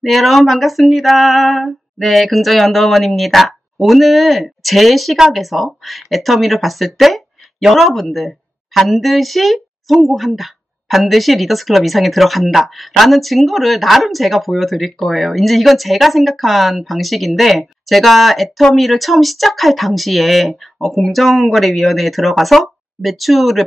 네, 여러분 반갑습니다. 네, 긍정의 언더원입니다. 오늘 제 시각에서 애터미를 봤을 때 여러분들 반드시 성공한다. 반드시 리더스 클럽 이상에 들어간다. 라는 증거를 나름 제가 보여드릴 거예요. 이제 이건 제가 생각한 방식인데, 제가 애터미를 처음 시작할 당시에 어, 공정거래위원회에 들어가서 매출을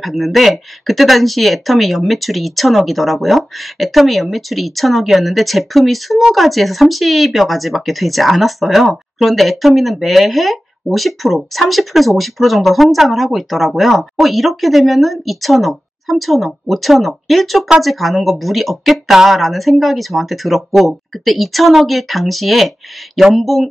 봤는데 그때 당시 애터미 연매출이 2천억이더라고요. 애터미 연매출이 2천억이었는데 제품이 20가지에서 30여 가지밖에 되지 않았어요. 그런데 애터미는 매해 50%, 30%에서 50% 정도 성장을 하고 있더라고요. 어, 이렇게 되면은 2천억, 3천억, 5천억, 1조까지 가는 거 무리 없겠다라는 생각이 저한테 들었고 그때 2천억일 당시에 연봉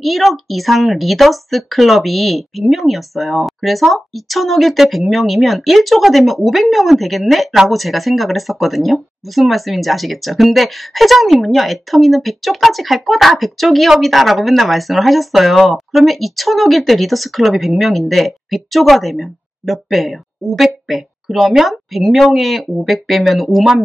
1억 이상 리더스 클럽이 100명이었어요. 그래서 2천억일 때 100명이면 1조가 되면 500명은 되겠네? 라고 제가 생각을 했었거든요. 무슨 말씀인지 아시겠죠? 근데 회장님은요, 애터미는 100조까지 갈 거다! 100조 기업이다! 라고 맨날 말씀을 하셨어요. 그러면 2천억일 때 Leaders Club이 100명인데 100조가 되면 몇 배예요? 500배. 그러면 100명에 500배면 5만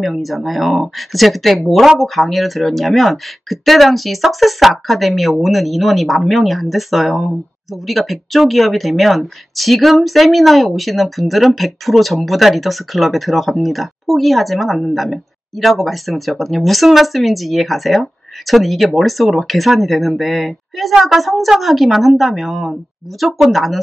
명이잖아요. 제가 그때 뭐라고 강의를 드렸냐면 그때 당시 Success Academy에 오는 인원이 만 명이 안 됐어요. 그래서 우리가 100조 기업이 되면 지금 세미나에 오시는 분들은 100% 전부 다 Leaders Club에 들어갑니다. 포기하지만 않는다면. 이라고 말씀을 드렸거든요. 무슨 말씀인지 이해 가세요? 저는 이게 머릿속으로 막 계산이 되는데 회사가 성장하기만 한다면 무조건 나는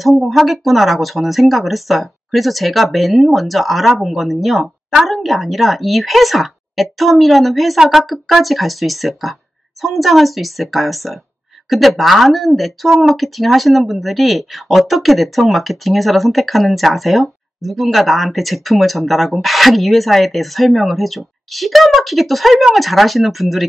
성공하겠구나라고 저는 생각을 했어요. 그래서 제가 맨 먼저 알아본 거는요. 다른 게 아니라 이 회사, 애터미라는 회사가 끝까지 갈 수 있을까? 성장할 수 있을까였어요. 근데 많은 네트워크 마케팅을 하시는 분들이 어떻게 네트워크 마케팅 회사를 선택하는지 아세요? 누군가 나한테 제품을 전달하고 막 이 회사에 대해서 설명을 해줘. 기가 막히게 또 설명을 잘 하시는 분들이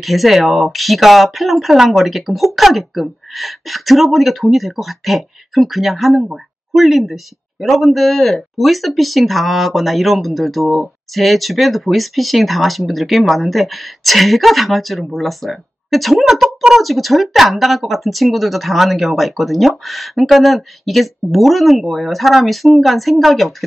계세요. 귀가 팔랑팔랑거리게끔 혹하게끔. 막 들어보니까 돈이 될 것 같아. 그럼 그냥 하는 거야. 홀린 듯이. 여러분들 보이스피싱 당하거나 이런 분들도 제 주변에도 보이스피싱 당하신 분들이 꽤 많은데 제가 당할 줄은 몰랐어요. 정말 똑 부러지고 절대 안 당할 것 같은 친구들도 당하는 경우가 있거든요. 그러니까는 이게 모르는 거예요. 사람이 순간 생각이 어떻게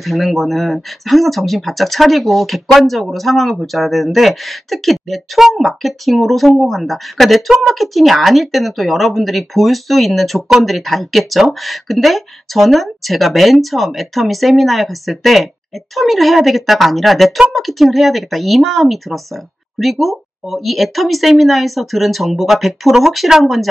되는 거는 항상 정신 바짝 차리고 객관적으로 상황을 볼 줄 알아야 되는데 특히 네트워크 마케팅으로 성공한다. 그러니까 네트워크 마케팅이 아닐 때는 또 여러분들이 볼 수 있는 조건들이 다 있겠죠. 근데 저는 제가 맨 처음 애터미 세미나에 갔을 때 애터미를 해야 되겠다가 아니라 네트워크 마케팅을 해야 되겠다 이 마음이 들었어요. 그리고 어, 이 애터미 세미나에서 들은 정보가 100% 확실한 건지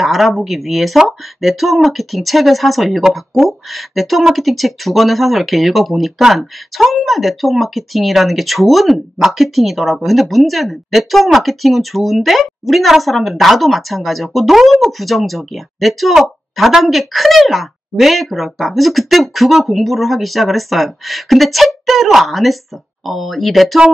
알아보기 위해서 네트워크 마케팅 책을 사서 읽어봤고 네트워크 마케팅 책 두 권을 사서 이렇게 읽어보니까 정말 네트워크 마케팅이라는 게 좋은 마케팅이더라고요. 근데 문제는 네트워크 마케팅은 좋은데 우리나라 사람들은 나도 마찬가지였고 너무 부정적이야. 네트워크 다단계 큰일 나. 왜 그럴까? 그래서 그때 그걸 공부를 하기 시작을 했어요. 근데 책대로 안 했어. 어, 이 네트워크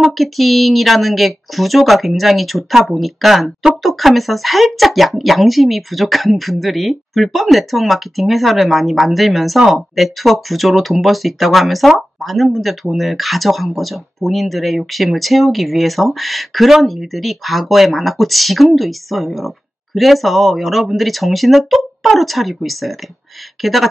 마케팅이라는 게 구조가 굉장히 좋다 보니까 똑똑하면서 살짝 양, 양심이 부족한 분들이 불법 네트워크 마케팅 회사를 많이 만들면서 네트워크 구조로 돈 벌 수 있다고 하면서 많은 분들 돈을 가져간 거죠. 본인들의 욕심을 채우기 위해서 그런 일들이 과거에 많았고 지금도 있어요, 여러분. 그래서 여러분들이 정신을 똑바로 차리고 있어야 돼요. 게다가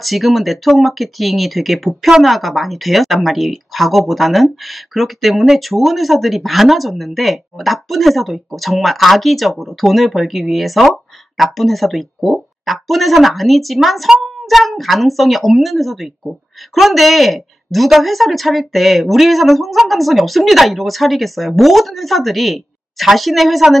지금은 네트워크 마케팅이 되게 보편화가 많이 되었단 말이 과거보다는 그렇기 때문에 좋은 회사들이 많아졌는데 어, 나쁜 회사도 있고 정말 악의적으로 돈을 벌기 위해서 나쁜 회사도 있고 나쁜 회사는 아니지만 성장 가능성이 없는 회사도 있고 그런데 누가 회사를 차릴 때 우리 회사는 성장 가능성이 없습니다 이러고 차리겠어요. 모든 회사들이 자신의 회사는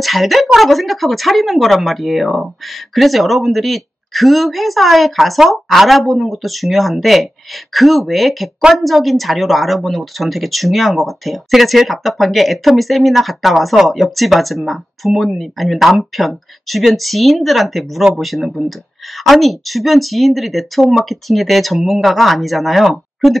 잘 될 거라고 생각하고 차리는 거란 말이에요. 그래서 여러분들이 그 회사에 가서 알아보는 것도 중요한데 그 외에 객관적인 자료로 알아보는 것도 저는 되게 중요한 것 같아요. 제가 제일 답답한 게 애터미 세미나 갔다 와서 옆집 아줌마, 부모님, 아니면 남편, 주변 지인들한테 물어보시는 분들. 아니, 주변 지인들이 네트워크 마케팅에 대해 전문가가 아니잖아요. 그런데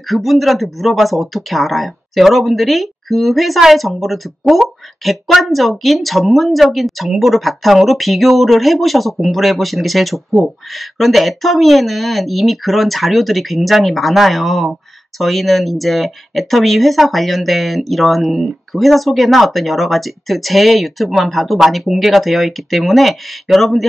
그분들한테 물어봐서 어떻게 알아요? 여러분들이 그 회사의 정보를 듣고 객관적인 전문적인 정보를 바탕으로 비교를 해보셔서 공부를 해보시는 게 제일 좋고 그런데 애터미에는 이미 그런 자료들이 굉장히 많아요. 저희는 이제 애터미 회사 관련된 이런 그 회사 소개나 어떤 여러 가지 그제 유튜브만 봐도 많이 공개가 되어 있기 때문에 여러분들이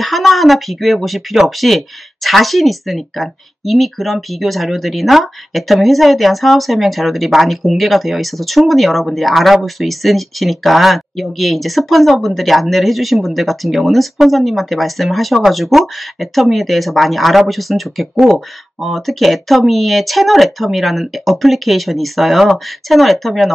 하나하나 비교해 보실 필요 없이 자신 있으니까 이미 그런 비교 자료들이나 애터미 회사에 대한 사업 설명 자료들이 많이 공개가 되어 있어서 충분히 여러분들이 알아볼 수 있으시니까 여기에 이제 스폰서분들이 안내를 해주신 분들 같은 경우는 스폰서님한테 말씀을 하셔가지고 애터미에 대해서 많이 알아보셨으면 좋겠고 어, 특히 애터미의 채널 애터미라는 어플리케이션이 있어요. 채널 애터미라는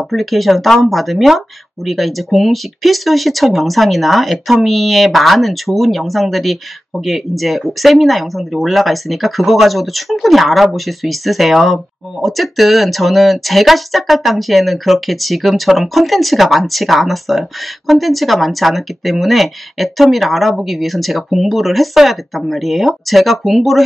어플리케이션을 다운받으면 우리가 이제 공식 필수 시청 영상이나 애터미의 많은 좋은 영상들이 거기에 이제 세미나 영상들이 올라가 있으니까 그거 가지고도 충분히 알아보실 수 있으세요. 어, 쨌든 저는 제가 시작할 당시에는 그렇게 지금처럼 컨텐츠가 많지가 않았어요. 컨텐츠가 많지 않았기 때문에 애터미를 알아보기 위해선 제가 공부를 했어야 됐단 말이에요. 제가 공부를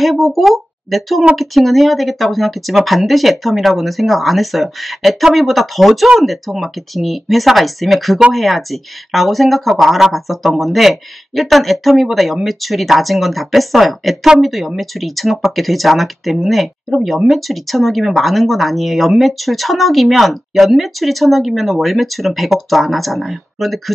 해보고 네트워크 마케팅은 해야 되겠다고 생각했지만 반드시 애터미라고는 생각 안 했어요. 애터미보다 더 좋은 네트워크 마케팅이 회사가 있으면 그거 해야지 라고 생각하고 알아봤었던 건데 일단 애터미보다 연매출이 낮은 건 다 뺐어요. 애터미도 연매출이 2천억밖에 되지 않았기 때문에 여러분 연매출 2천억이면 많은 건 아니에요. 연매출 1천억이면 연매출이 1천억이면 월매출은 100억도 안 하잖아요. 그런데 그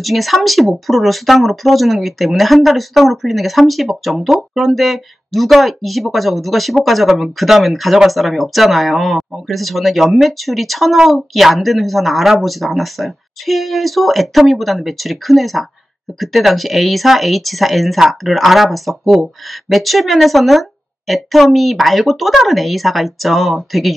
중에 35%를 수당으로 풀어주는 거기 때문에 한 달에 수당으로 풀리는 게 30억 정도? 그런데 누가 20억 가져가고 누가 10억 가져가면 그 다음엔 가져갈 사람이 없잖아요. 어, 그래서 저는 연매출이 천억이 안 되는 회사는 알아보지도 않았어요. 최소 애터미보다는 매출이 큰 회사. 그때 당시 A사, H사, N사를 알아봤었고 매출 면에서는 애터미 말고 또 다른 A사가 있죠. 되게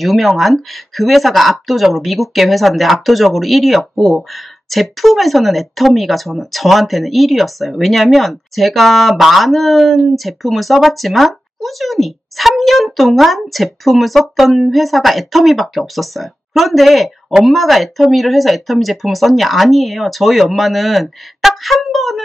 유명한 그 회사가 압도적으로 미국계 회사인데 압도적으로 1위였고 제품에서는 애터미가 저는, 저한테는 1위였어요. 왜냐하면 제가 많은 제품을 써봤지만 꾸준히 3년 동안 제품을 썼던 회사가 애터미밖에 없었어요. 그런데 엄마가 애터미를 해서 애터미 제품을 썼냐? 아니에요. 저희 엄마는 딱 한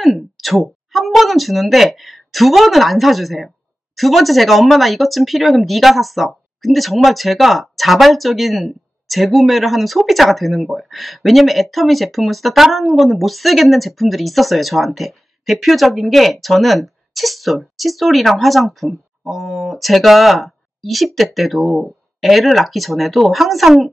번은 줘. 한 번은 주는데 두 번은 안 사주세요. 두 번째 제가 엄마 나 이것 좀 필요해 그럼 네가 샀어. 근데 정말 제가 자발적인 재구매를 하는 소비자가 되는 거예요. 왜냐면 애터미 제품을 쓰다 다른 거는 못 쓰겠는 제품들이 있었어요, 저한테. 대표적인 게 저는 칫솔, 칫솔이랑 화장품. 어, 제가 20대 때도 애를 낳기 전에도 항상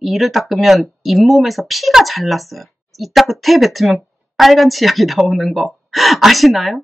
이를 닦으면 잇몸에서 피가 잘 났어요. 이따 끝에 뱉으면 빨간 치약이 나오는 거 아시나요?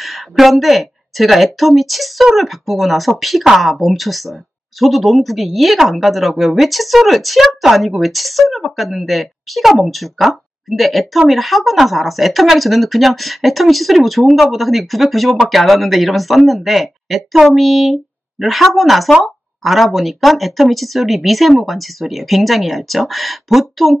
그런데 제가 애터미 칫솔을 바꾸고 나서 피가 멈췄어요. 저도 너무 그게 이해가 안 가더라고요. 왜 칫솔을, 치약도 아니고 왜 칫솔을 바꿨는데 피가 멈출까? 근데 애터미를 하고 나서 알았어요. 애터미 하기 전에는 그냥 애터미 칫솔이 뭐 좋은가 보다. 근데 990원밖에 안 하는데 이러면서 썼는데 애터미를 하고 나서 알아보니까 애터미 칫솔이 미세모관 칫솔이에요. 굉장히 얇죠. 보통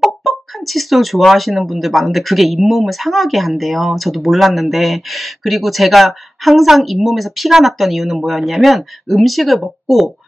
뻑뻑한 칫솔 좋아하시는 분들 많은데 그게 잇몸을 상하게 한대요. 저도 몰랐는데. 그리고 제가 항상 잇몸에서 피가 났던 이유는 뭐였냐면 음식을 먹고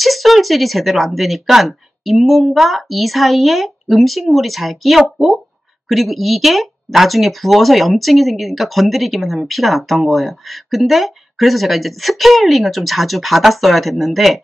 칫솔질이 제대로 안 되니까 잇몸과 이 사이에 음식물이 잘 끼었고 그리고 이게 나중에 부어서 염증이 생기니까 건드리기만 하면 피가 났던 거예요. 근데 그래서 제가 이제 스케일링을 좀 자주 받았어야 됐는데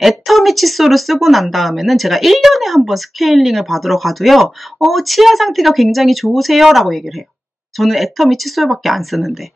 애터미 칫솔을 쓰고 난 다음에는 제가 1년에 한 번 스케일링을 받으러 가도요. 어, 치아 상태가 굉장히 좋으세요? 라고 얘기를 해요. 저는 애터미 칫솔밖에 안 쓰는데.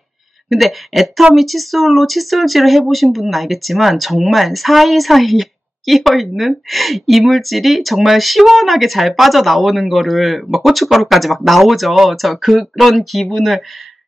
근데 애터미 칫솔로 칫솔질을 해보신 분은 알겠지만 정말 사이사이에 끼어있는 이물질이 정말 시원하게 잘 빠져나오는 거를 막 고춧가루까지 막 나오죠. 저 그런 기분을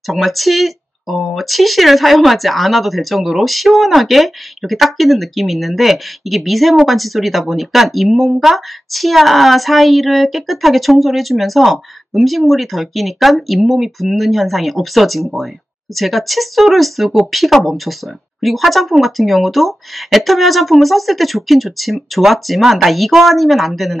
정말 치, 어, 치실을 사용하지 않아도 될 정도로 시원하게 이렇게 닦이는 느낌이 있는데 이게 미세모관 칫솔이다 보니까 잇몸과 치아 사이를 깨끗하게 청소를 해주면서 음식물이 덜 끼니까 잇몸이 붓는 현상이 없어진 거예요. 제가 칫솔을 쓰고 피가 멈췄어요. 그리고 화장품 같은 경우도 애터미 화장품을 썼을 때 좋긴 좋지, 좋았지만 나 이거 아니면 안 되는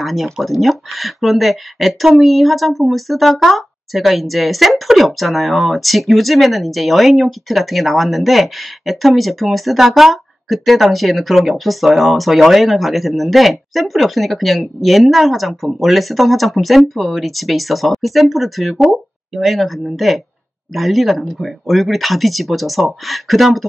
아니었거든요. 그런데 애터미 화장품을 쓰다가 제가 이제 샘플이 없잖아요. 지, 요즘에는 이제 여행용 키트 같은 게 나왔는데 애터미 제품을 쓰다가 그때 당시에는 그런 게 없었어요. 그래서 여행을 가게 됐는데 샘플이 없으니까 그냥 옛날 화장품, 원래 쓰던 화장품 샘플이 집에 있어서 그 샘플을 들고 여행을 갔는데 난리가 나는 거예요. 얼굴이 다 뒤집어져서 그 다음부터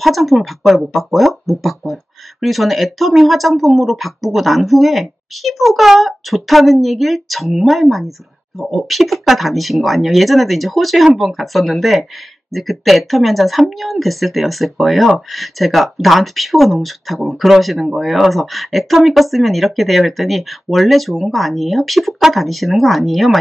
화장품을 바꿔요? 못 바꿔요? 못 바꿔요. 그리고 저는 애터미 화장품으로 바꾸고 난 후에 피부가 좋다는 얘기를 정말 많이 들어요. 어, 피부과 다니신 거 아니에요? 예전에도 이제 호주에 한 번 갔었는데 이제 그때 애터미 한 지 한 3년 됐을 때였을 거예요. 제가 나한테 피부가 너무 좋다고 그러시는 거예요. 그래서 애터미 거 쓰면 이렇게 돼요. 그랬더니 원래 좋은 거 아니에요? 피부과 다니시는 거 아니에요? 막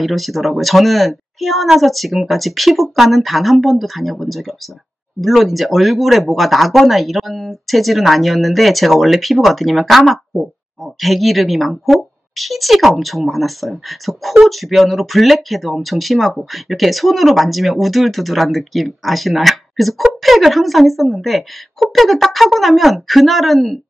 이러시더라고요. 저는 태어나서 지금까지 피부과는 단 한 번도 다녀본 적이 없어요. 물론 이제 얼굴에 뭐가 나거나 이런 체질은 아니었는데 제가 원래 피부가 어떠냐면 까맣고 어, 개기름이 많고 피지가 엄청 많았어요. 그래서 코 주변으로 블랙헤드 엄청 심하고 이렇게 손으로 만지면 우둘두둘한 느낌 아시나요? 그래서 코팩을 항상 했었는데 코팩을 딱 하고 나면 그날은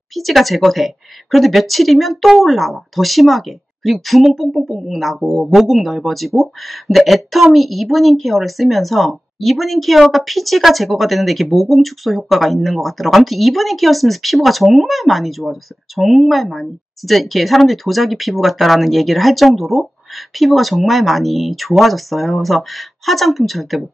피지가 제거돼. 그런데 며칠이면 또 올라와. 더 심하게. 그리고 구멍 뽕뽕뽕뽕 나고 모공 넓어지고 근데 애터미 Evening Care를 쓰면서 Evening Care가 피지가 제거가 되는데 이게 모공 축소 효과가 있는 것 같더라고요. 아무튼 Evening Care 쓰면서 피부가 정말 많이 좋아졌어요. 정말 많이. 진짜 이렇게 사람들이 도자기 피부 같다라는 얘기를 할 정도로 피부가 정말 많이 좋아졌어요. 그래서 화장품 절대 못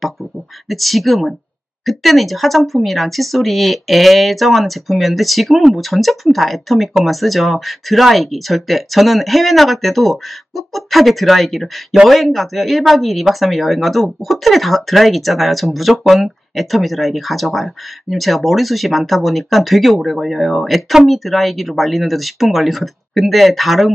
바꾸고. 근데 지금은 그때는 이제 화장품이랑 칫솔이 애정하는 제품이었는데 지금은 뭐 전 제품 다 애터미 것만 쓰죠. 드라이기 절대 저는 해외 나갈 때도 꿋꿋하게 드라이기를 여행 가도요. 1박 2일, 2박 3일 여행 가도 호텔에 다 드라이기 있잖아요. 전 무조건 애터미 드라이기 가져가요. 왜냐면 제가 머리숱이 많다 보니까 되게 오래 걸려요. 애터미 드라이기로 말리는데도 10분 걸리거든. 근데 다른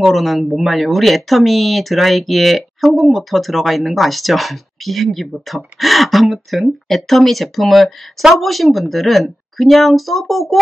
거로는 못 말려요. 우리 애터미 드라이기에 한국 모터 들어가 있는 거 아시죠? 비행기 모터. 아무튼 애터미 제품을 써보신 분들은 그냥 써보고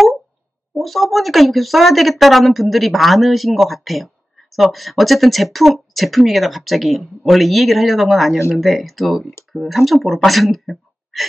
어, 써보니까 이거 계속 써야 되겠다라는 분들이 많으신 것 같아요. 그래서 어쨌든 제품 제품 얘기다 갑자기 원래 이 얘기를 하려던 건 아니었는데 또 그 삼천포로 빠졌네요.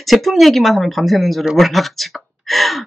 제품 얘기만 하면 밤새는 줄을 몰라가지고.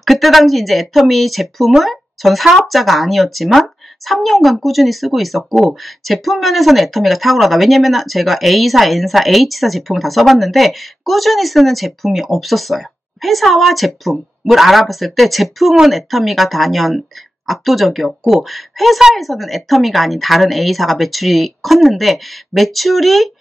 그때 당시 이제 애터미 제품을 전 사업자가 아니었지만 3년간 꾸준히 쓰고 있었고 제품 면에서는 애터미가 탁월하다. 왜냐면 제가 A사, N사, H사 제품을 다 써봤는데 꾸준히 쓰는 제품이 없었어요. 회사와 제품을 알아봤을 때 제품은 애터미가 단연 압도적이었고 회사에서는 애터미가 아닌 다른 A사가 매출이 컸는데 매출이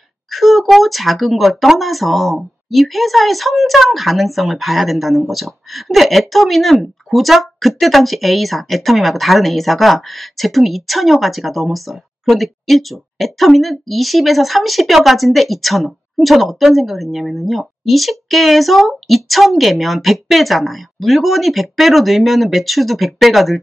크고 작은 걸 떠나서 이 회사의 성장 가능성을 봐야 된다는 거죠. 근데 애터미는 고작 그때 당시 A사, 애터미 말고 다른 A사가 제품이 2천여 가지가 넘었어요. 그런데 1조. 애터미는 20에서 30여 가지인데 2천억. 그럼 저는 어떤 생각을 했냐면요. 20개에서 2,000개면 100배잖아요. 물건이 100배로 늘면 매출도 100배가 늘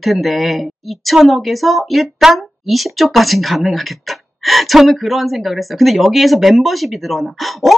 텐데 2천억에서 일단 20조까지는 가능하겠다. 저는 그런 생각을 했어요. 근데 여기에서 멤버십이 늘어나. 어?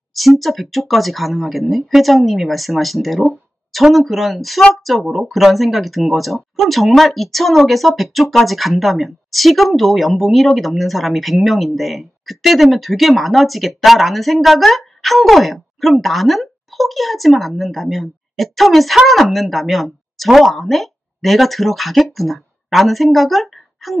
진짜 100조까지 가능하겠네? 회장님이 말씀하신 대로. 저는 그런 수학적으로 그런 생각이 든 거죠. 그럼 정말 2천억에서 100조까지 간다면 지금도 연봉 1억이 넘는 사람이 100명인데 그때 되면 되게 많아지겠다라는 생각을 한 거예요. 그럼 나는 포기하지만 않는다면 애텀이 살아남는다면 저 안에 내가 들어가겠구나 라는 생각을 한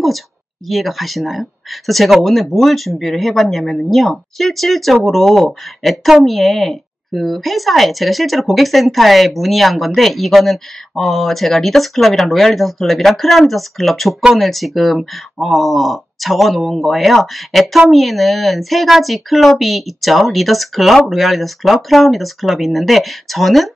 거죠. 이해가 가시나요? 그래서 제가 오늘 뭘 준비를 해봤냐면요. 실질적으로 애터미의 그 회사에 제가 실제로 고객센터에 문의한 건데 이거는 어 제가 Leaders Club이랑 Royal Leaders Club이랑 Crown Leaders Club 조건을 지금 어 적어 놓은 거예요. 애터미에는 세 가지 클럽이 있죠. Leaders Club, Royal Leaders Club, Crown Leaders Club이 있는데 저는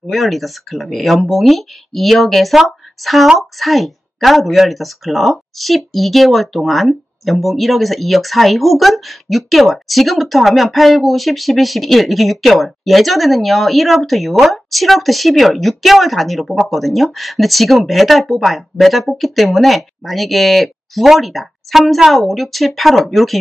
Royal Leaders Club이에요. 연봉이 2억에서 4억 사이 가 로얄 리더스 클럽. 12개월 동안 연봉 1억에서 2억 사이 혹은 6개월. 지금부터 하면 8, 9, 10, 11, 12, 1 이게 6개월. 예전에는요. 1월부터 6월, 7월부터 12월 6개월 단위로 뽑았거든요. 근데 지금은 매달 뽑아요. 매달 뽑기 때문에 만약에 9월이다. 3, 4, 5, 6, 7, 8월 이렇게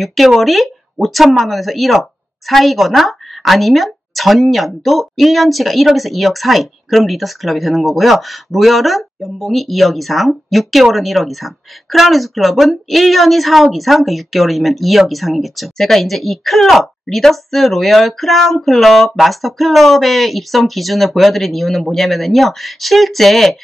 6개월이 5천만 원에서 1억 사이거나 아니면 전년도 1년치가 1억에서 2억 사이. 그럼 리더스 클럽이 되는 거고요. 로열은 연봉이 2억 이상, 6개월은 1억 이상. 크라운 리더스 클럽은 1년이 4억 이상, 그러니까 6개월이면 2억 이상이겠죠. 제가 이제 이 클럽, 리더스, 로열, 크라운 클럽, 마스터 클럽의 입성 기준을 보여드린 이유는 뭐냐면요. 실제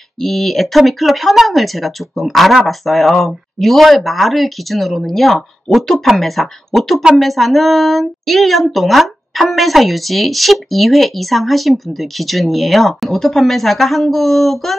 이 애터미 클럽 현황을 제가 조금 알아봤어요. 6월 말을 기준으로는요. 오토 판매사. 오토 판매사는 1년 동안 판매사 유지 12회 이상 하신 분들 기준이에요. 오토 판매사가 한국은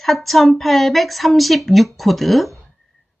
4,836코드,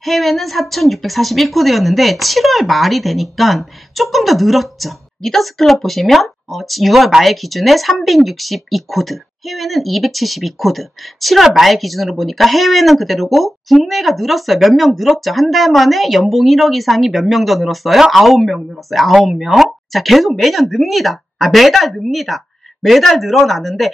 해외는 4,641코드였는데 7월 말이 되니까 조금 더 늘었죠. 리더스 클럽 보시면 6월 어, 말 기준에 362코드, 해외는 272코드. 7월 말 기준으로 보니까 해외는 그대로고 국내가 늘었어요. 몇 명 늘었죠. 한 달 만에 연봉 1억 이상이 몇 명 더 늘었어요? 9명 늘었어요. 9명. 자, 계속 매년 늡니다. 아, 매달 늡니다. 매달 늘어나는데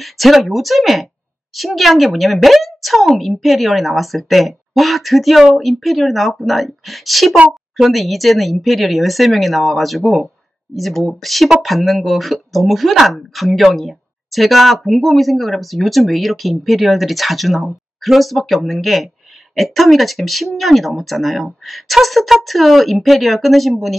제가 요즘에 신기한 게 뭐냐면 맨 처음 임페리얼이 나왔을 때 와, 드디어 임페리얼이 나왔구나. 10억. 그런데 이제는 임페리얼이 13명이 나와가지고 이제 뭐 10억 받는 거 흐, 너무 흔한 광경이야. 제가 곰곰이 생각을 해봤어요. 요즘 왜 이렇게 임페리얼들이 자주 나오? 그럴 수밖에 없는 게 애터미가 지금 10년이 넘었잖아요. 첫 스타트 임페리얼 끊으신 분이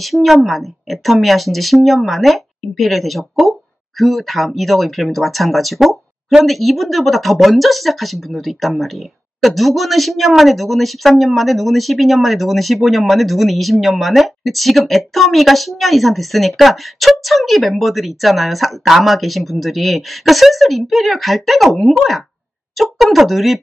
10년 만에, 애터미 하신 지 10년 만에 임페리얼 되셨고, 그 다음 이덕우 임페리얼도 마찬가지고, 그런데 이분들보다 더 먼저 시작하신 분들도 있단 말이에요. 그러니까 누구는 10년 만에, 누구는 13년 만에, 누구는 12년 만에, 누구는 15년 만에, 누구는 20년 만에. 지금 애터미가 10년 이상 됐으니까 초창기 멤버들이 있잖아요. 사, 남아 계신 분들이. 그러니까 슬슬 임페리얼 갈 때가 온 거야. 조금 더 느릴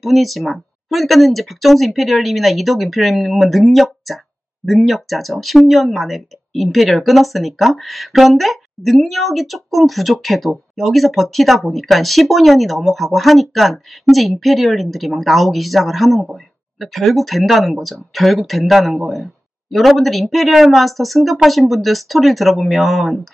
뿐이지만. 그러니까는 이제 박정수 임페리얼님이나 이덕우 임페리얼님은 능력자, 능력자죠. 10년 만에 임페리얼 끊었으니까. 그런데 능력이 조금 부족해도 여기서 버티다 보니까 15년이 넘어가고 하니까 이제 임페리얼님들이 막 나오기 시작을 하는 거예요. 그러니까 결국 된다는 거죠. 결국 된다는 거예요. 여러분들이 임페리얼 마스터 승급하신 분들 스토리를 들어보면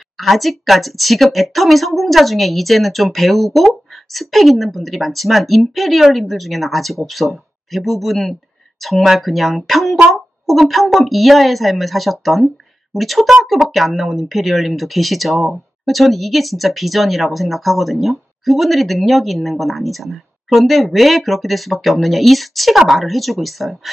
아직까지 지금 애터미 성공자 중에 이제는 좀 배우고 스펙 있는 분들이 많지만 임페리얼님들 중에는 아직 없어요. 대부분 정말 그냥 평범 혹은 평범 이하의 삶을 사셨던 우리 초등학교밖에 안 나온 임페리얼님도 계시죠. 저는 이게 진짜 비전이라고 생각하거든요. 그분들이 능력이 있는 건 아니잖아요. 그런데 왜 그렇게 될 수밖에 없느냐? 이 수치가 말을 해주고 있어요.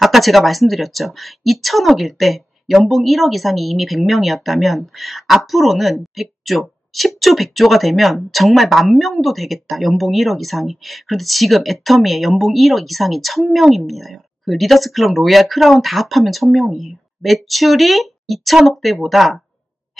아까 제가 말씀드렸죠. 2천억일 때 연봉 1억 이상이 이미 100명이었다면 앞으로는 100조, 10조, 100조가 되면 정말 만 명도 되겠다. 연봉 1억 이상이. 그런데 지금 애터미의 연봉 1억 이상이 1000명입니다. 그 리더스 클럽 로얄 크라운 다 합하면 1000명이에요. 매출이 2천억대보다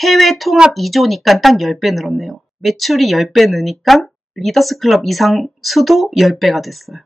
해외 통합 2조니까 딱 10배 늘었네요. 매출이 10배 느니까 리더스 클럽 이상 수도 10배가 됐어요.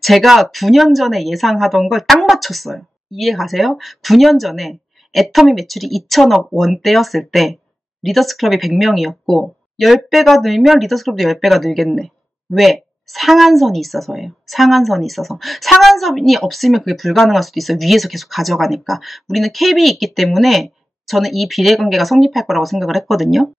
제가 9년 전에 예상하던 걸 딱 맞췄어요. 이해 가세요? 9년 전에 애터미 매출이 2천억 원대였을 때 리더스 클럽이 100명이었고 10배가 늘면 리더스 클럽도 10배가 늘겠네. 왜? 상한선이 있어서예요. 상한선이 있어서. 상한선이 없으면 그게 불가능할 수도 있어요. 위에서 계속 가져가니까. 우리는 캡이 있기 때문에 저는 이 비례관계가 성립할 거라고 생각을 했거든요.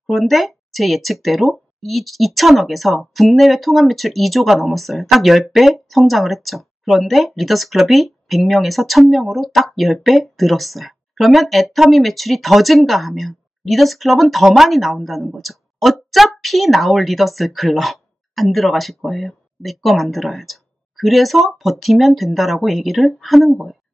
그런데 제 예측대로 2천억에서 국내외 통합 매출 2조가 넘었어요. 딱 10배 성장을 했죠. 그런데 리더스 클럽이 100명에서 1000명으로 딱 10배 늘었어요. 그러면 애터미 매출이 더 증가하면 리더스 클럽은 더 많이 나온다는 거죠. 어차피 나올 리더스 클럽 안 들어가실 거예요. 내 거 만들어야죠. 그래서 버티면 된다라고 얘기를 하는 거예요.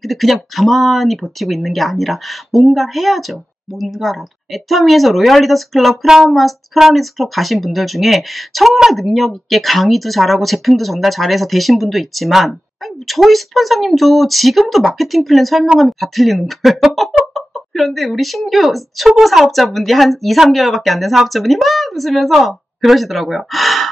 근데 그냥 가만히 버티고 있는 게 아니라 뭔가 해야죠. 뭔가라도. 애터미에서 로얄 리더스 클럽, 크라운 마스, 크라운 리더스 클럽 가신 분들 중에 정말 능력 있게 강의도 잘하고 제품도 전달 잘해서 되신 분도 있지만 아니, 저희 스폰서님도 지금도 마케팅 플랜 설명하면 다 틀리는 거예요. 그런데 우리 신규 초보 사업자분이 한 2, 3개월밖에 안 된 사업자분이 막 웃으면서 그러시더라고요.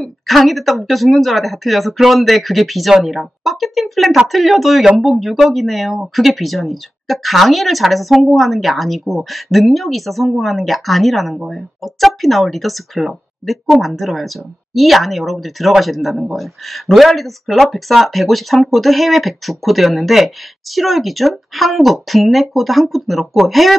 어, 강의 듣다가 웃겨 죽는 줄 알았는데 다 틀려서 그런데 그게 비전이라 마케팅 플랜 다 틀려도 연봉 6억이네요. 그게 비전이죠. 그러니까 강의를 잘해서 성공하는 게 아니고 능력이 있어 성공하는 게 아니라는 거예요. 어차피 나올 리더스 클럽 내거 만들어야죠. 이 안에 여러분들이 들어가셔야 된다는 거예요. 로얄 리더스 클럽 104, 153코드, 해외 109코드였는데 7월 기준 한국, 국내 코드 한 코드 늘었고 해외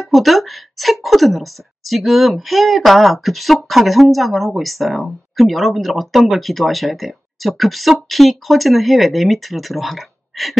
코드 3코드 늘었어요. 지금 해외가 급속하게 성장을 하고 있어요. 그럼 여러분들 어떤 걸 기도하셔야 돼요? 저 급속히 커지는 해외 내 밑으로 들어와라.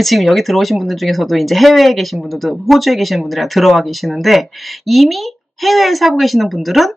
지금 여기 들어오신 분들 중에서도 이제 해외에 계신 분들도 호주에 계시는 분들이랑 들어와 계시는데 이미 해외에 살고 계시는 분들은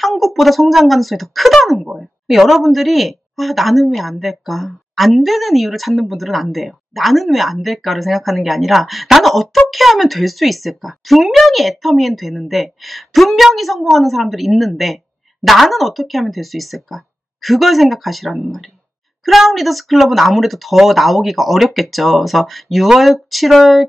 한국보다 성장 가능성이 더 크다는 거예요. 여러분들이 아, 나는 왜 안 될까? 안 되는 이유를 찾는 분들은 안 돼요. 나는 왜 안 될까를 생각하는 게 아니라 나는 어떻게 하면 될 수 있을까? 분명히 애터미엔 되는데 분명히 성공하는 사람들이 있는데 나는 어떻게 하면 될 수 있을까? 그걸 생각하시라는 말이에요. 크라운 리더스 클럽은 아무래도 더 나오기가 어렵겠죠. 그래서 6월, 7월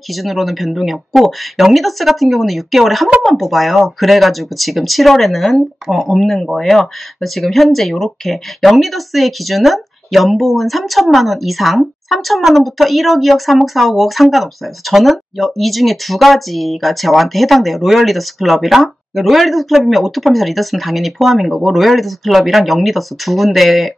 기준으로는 변동이 없고 영리더스 같은 경우는 6개월에 한 번만 뽑아요. 그래가지고 지금 7월에는 어, 없는 거예요. 지금 현재 이렇게 영리더스의 기준은 연봉은 3천만 원 이상, 3천만 원부터 1억, 2억, 3억, 4억, 5억 상관없어요. 그래서 저는 이 중에 두 가지가 저한테 해당돼요. 로열 리더스 클럽이랑 로열 리더스 클럽이면 오토판매사 리더스는 당연히 포함인 거고 로열 리더스 클럽이랑 영 리더스 두 군데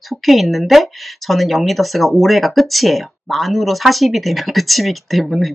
속해 있는데 저는 영 리더스가 올해가 끝이에요. 만으로 40이 되면 끝이기 때문에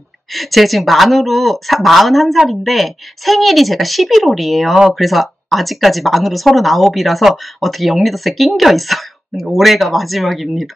제가 지금 만으로 41살인데 생일이 제가 11월이에요. 그래서 아직까지 만으로 39이라서 어떻게 영 리더스에 낑겨 있어요. 올해가 마지막입니다.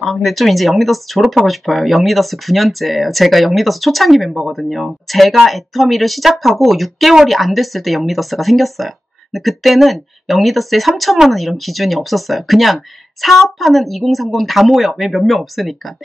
아, 근데 좀 이제 영리더스 졸업하고 싶어요. 영리더스 9년째예요. 제가 영리더스 초창기 멤버거든요. 제가 애터미를 시작하고 6개월이 안 됐을 때 영리더스가 생겼어요. 근데 그때는 영리더스에 3천만 원 이런 기준이 없었어요. 그냥 사업하는 2030 다 모여. 왜 몇 명 없으니까.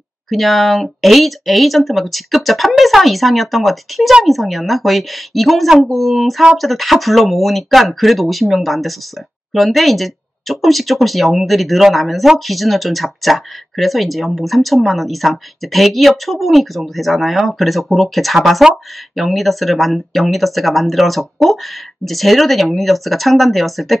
그냥 에이, 에이전트 말고 직급자 판매사 이상이었던 것 같아. 팀장 이상이었나? 거의 2030 사업자들 다 불러 모으니까 그래도 50명도 안 됐었어요. 그런데 이제 조금씩 조금씩 영들이 늘어나면서 기준을 좀 잡자. 그래서 이제 연봉 3천만 원 이상. 이제 대기업 초봉이 그 정도 되잖아요. 그래서 그렇게 잡아서 영리더스를 만, 영리더스가 만들어졌고 이제 제대로 된 영리더스가 창단되었을 때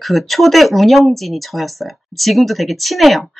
그 초대 운영진이 저였어요. 지금도 되게 친해요.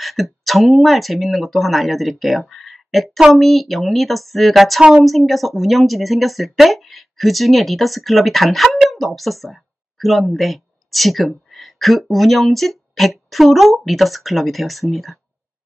정말 재밌는 것도 하나 알려드릴게요. 애터미 영리더스가 처음 생겨서 운영진이 생겼을 때 그 중에 리더스 클럽이 단 한 명도 없었어요. 그런데 지금 그 운영진 100% 리더스 클럽이 되었습니다.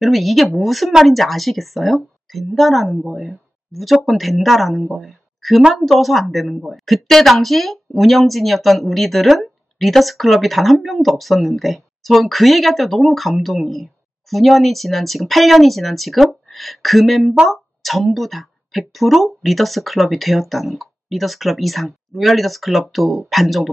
여러분 이게 무슨 말인지 아시겠어요? 된다라는 거예요. 무조건 된다라는 거예요. 그만둬서 안 되는 거예요. 그때 당시 운영진이었던 우리들은 리더스 클럽이 단 한 명도 없었는데 저는 그 얘기할 때 너무 감동이에요. 9년이 지난 지금, 8년이 지난 지금 그 멤버 전부 다 100% Leaders Club이 되었다는 거. Leaders Club 이상. Royal Leaders Club도 반 정도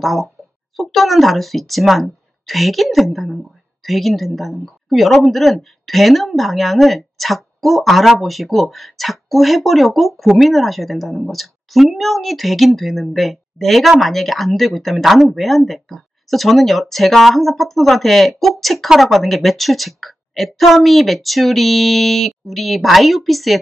나왔고. 속도는 다를 수 있지만 되긴 된다는 거예요. 되긴 된다는 거. 그럼 여러분들은 되는 방향을 자꾸 알아보시고 자꾸 해보려고 고민을 하셔야 된다는 거죠. 분명히 되긴 되는데 내가 만약에 안 되고 있다면 나는 왜 안 될까? 그래서 저는 여, 제가 항상 파트너들한테 꼭 체크하라고 하는 게 매출 체크. 애터미 매출이 우리 my office에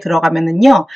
들어가면은요, 한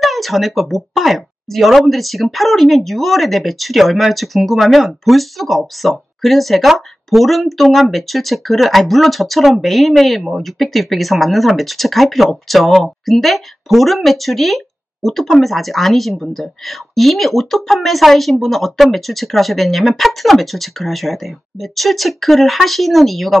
달 전에 걸 못 봐요. 여러분들이 지금 8월이면 6월에 내 매출이 얼마일지 궁금하면 볼 수가 없어. 그래서 제가 보름 동안 매출 체크를, 아니, 물론 저처럼 매일매일 뭐 600대 600 이상 맞는 사람 매출 체크 할 필요 없죠. 근데 보름 매출이 auto 판매사 아직 아니신 분들 이미 auto 판매사이신 분은 어떤 매출 체크를 하셔야 되냐면 파트너 매출 체크를 하셔야 돼요. 매출 체크를 하시는 이유가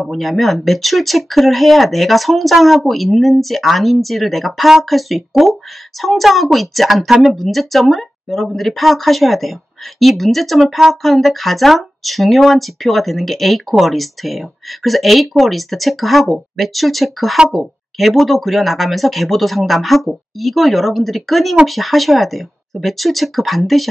뭐냐면 매출 체크를 해야 내가 성장하고 있는지 아닌지를 내가 파악할 수 있고 성장하고 있지 않다면 문제점을 여러분들이 파악하셔야 돼요. 이 문제점을 파악하는데 가장 중요한 지표가 되는 게 A코어 리스트예요. 그래서 A코어 리스트 체크하고 매출 체크하고 계보도 그려나가면서 계보도 상담하고 이걸 여러분들이 끊임없이 하셔야 돼요. 매출 체크 반드시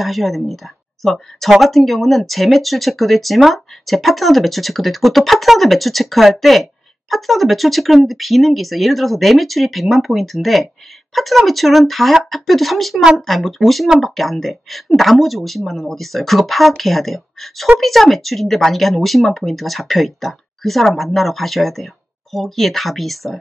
하셔야 됩니다. 그래서 저 같은 경우는 제 매출 체크도 했지만 제 파트너들 매출 체크도 했고 또 파트너들 매출 체크할 때 파트너들 매출 체크를 했는데 비는 게 있어요. 예를 들어서 내 매출이 100만 포인트인데 파트너 매출은 다 합해도 30만, 아니 뭐 50만 밖에 안 돼. 그럼 나머지 50만은 어디 있어요? 그거 파악해야 돼요. 소비자 매출인데 만약에 한 50만 포인트가 잡혀 있다. 그 사람 만나러 가셔야 돼요. 거기에 답이 있어요.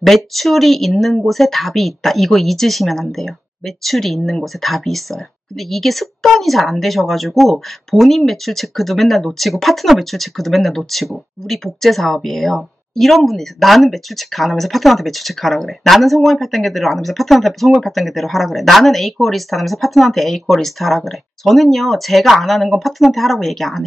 매출이 있는 곳에 답이 있다. 이거 잊으시면 안 돼요. 매출이 있는 곳에 답이 있어요. 근데 이게 습관이 잘 안 되셔가지고 본인 매출 체크도 맨날 놓치고 파트너 매출 체크도 맨날 놓치고 우리 복제 사업이에요. 이런 분이 있어요. 나는 매출 체크 안 하면서 파트너한테 매출 체크 하라 그래. 나는 성공의 8단계대로 안 하면서 파트너한테 성공의 8단계대로 하라 그래. 나는 A코어 리스트 하면서 파트너한테 A코어 리스트 하라 그래. 저는요, 제가 안 하는 건 파트너한테 하라고 얘기 안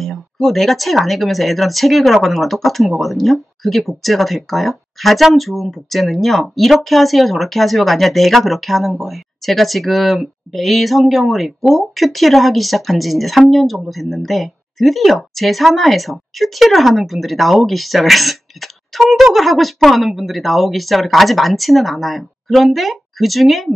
해요. 그거 내가 책 안 읽으면서 애들한테 책 읽으라고 하는 거랑 똑같은 거거든요. 그게 복제가 될까요? 가장 좋은 복제는요, 이렇게 하세요, 저렇게 하세요가 아니라 내가 그렇게 하는 거예요. 제가 지금 매일 성경을 읽고 QT를 하기 시작한 지 이제 3년 정도 됐는데, 드디어 제 산하에서 QT를 하는 분들이 나오기 시작을 했습니다. 통독을 하고 싶어 하는 분들이 나오기 시작을 하니까 아직 많지는 않아요. 그런데 그 중에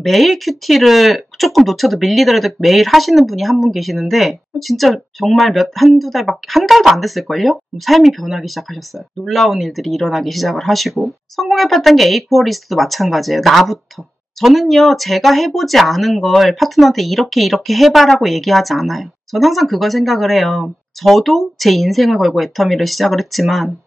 매일 QT를 조금 놓쳐도 밀리더라도 매일 하시는 분이 한 분 계시는데 진짜 정말 몇 한두 달밖에 한 달도 안 됐을걸요? 삶이 변하기 시작하셨어요. 놀라운 일들이 일어나기 시작을 하시고 성공의 8단계 A코어 리스트도 마찬가지예요. 나부터. 저는요, 제가 해보지 않은 걸 파트너한테 이렇게 이렇게 해봐라고 얘기하지 않아요. 저는 항상 그걸 생각을 해요. 저도 제 인생을 걸고 애터미를 시작을 했지만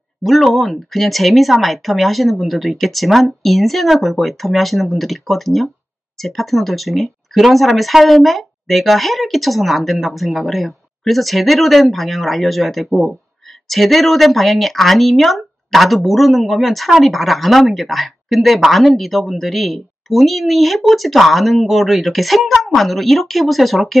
물론 그냥 재미삼아 애터미 하시는 분들도 있겠지만 인생을 걸고 애터미 하시는 분들이 있거든요. 제 파트너들 중에. 그런 사람의 삶에 내가 해를 끼쳐서는 안 된다고 생각을 해요. 그래서 제대로 된 방향을 알려줘야 되고 제대로 된 방향이 아니면 나도 모르는 거면 차라리 말을 안 하는 게 나아요. 근데 많은 리더분들이 본인이 해보지도 않은 거를 이렇게 생각만으로 이렇게 해보세요, 저렇게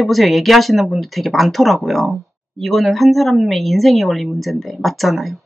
해보세요 얘기하시는 분들 되게 많더라고요. 이거는 한 사람의 인생에 걸린 문제인데, 맞잖아요.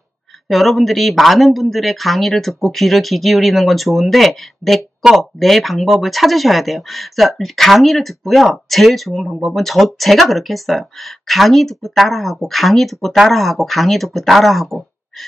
여러분들이 많은 분들의 강의를 듣고 귀를 귀 기울이는 건 좋은데 내 거, 내 방법을 찾으셔야 돼요. 그래서 강의를 듣고요. 제일 좋은 방법은 저 제가 그렇게 했어요. 강의 듣고 따라하고 강의 듣고 따라하고 강의 듣고 따라하고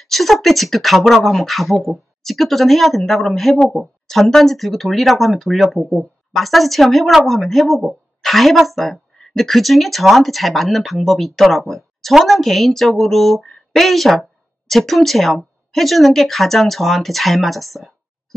추석 때 직급 가보라고 하면 가보고 직급 도전 해야 된다 그러면 해보고 전단지 들고 돌리라고 하면 돌려보고 마사지 체험 해보라고 하면 해보고 다 해봤어요. 근데 그 중에 저한테 잘 맞는 방법이 있더라고요. 저는 개인적으로 facial, 제품 체험 해주는 게 가장 저한테 잘 맞았어요.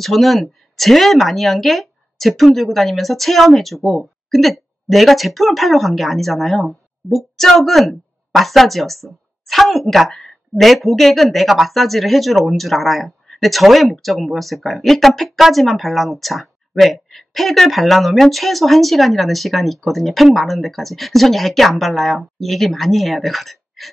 저는 제일 많이 한 게 제품 들고 다니면서 체험해주고 근데 내가 제품을 팔러 간 게 아니잖아요. 목적은 마사지였어. 상, 그러니까 내 고객은 내가 마사지를 해주러 온 줄 알아요. 근데 저의 목적은 뭐였을까요? 일단 팩까지만 발라놓자. 왜? 팩을 발라놓으면 최소 1시간이라는 시간이 있거든요. 팩 마른 데까지. 전 얇게 안 발라요. 얘기를 많이 해야 되거든.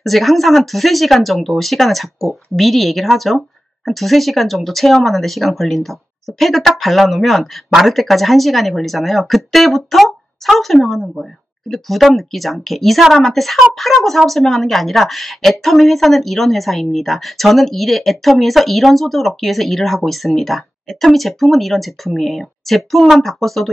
그래서 제가 항상 한 두세 시간 정도 시간을 잡고 미리 얘기를 하죠. 한 두세 시간 정도 체험하는데 시간 걸린다고. 그래서 팩을 딱 발라놓으면 마를 때까지 1시간이 걸리잖아요. 그때부터 사업 설명하는 거예요. 근데 부담 느끼지 않게 이 사람한테 사업하라고 사업 설명하는 게 아니라 애터미 회사는 이런 회사입니다. 저는 일에 애터미에서 이런 소득을 얻기 위해서 일을 하고 있습니다. 애터미 제품은 이런 제품이에요. 제품만 바꿨어도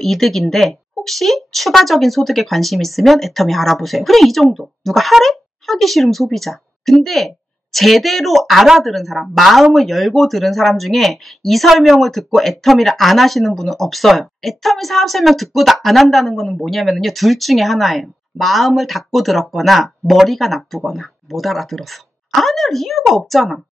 이득인데 혹시 추가적인 소득에 관심 있으면 애터미 알아보세요. 그래 이 정도. 누가 하래? 하기 싫으면 소비자. 근데 제대로 알아들은 사람, 마음을 열고 들은 사람 중에 이 설명을 듣고 애터미를 안 하시는 분은 없어요. 애터미 사업 설명 듣고 안 한다는 거는 뭐냐면요. 둘 중에 하나예요. 마음을 닫고 들었거나 머리가 나쁘거나 못 알아들어서. 안 할 이유가 없잖아.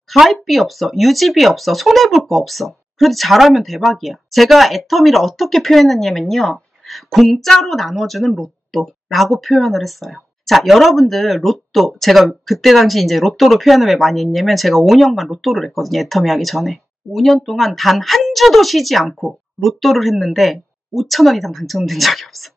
가입비 없어. 유지비 없어. 손해볼 거 없어. 그래도 잘하면 대박이야. 제가 애터미를 어떻게 표현했냐면요. 공짜로 나눠주는 로또라고 표현을 했어요. 자, 여러분들 로또 제가 그때 당시 이제 로또로 표현을 왜 많이 했냐면 제가 5년간 로또를 했거든요. 애터미 하기 전에. 5년 동안 단 한 주도 쉬지 않고 로또를 했는데 5천 원 이상 당첨된 적이 없어.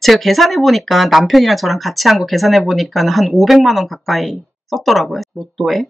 제가 계산해 보니까 남편이랑 저랑 같이 한 거 계산해 보니까 한 500만 원 가까이 썼더라고요. 로또에.